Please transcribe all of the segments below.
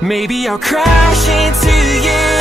Maybe I'll crash into you.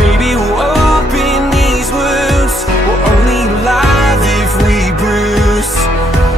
Maybe we'll open these wounds. We're only alive if we bruise.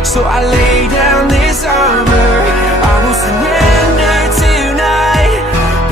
So I lay down this armor. I will surrender tonight.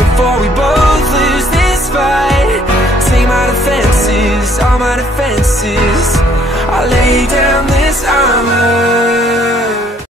Before we both lose this fight. Take my defenses, all my defenses.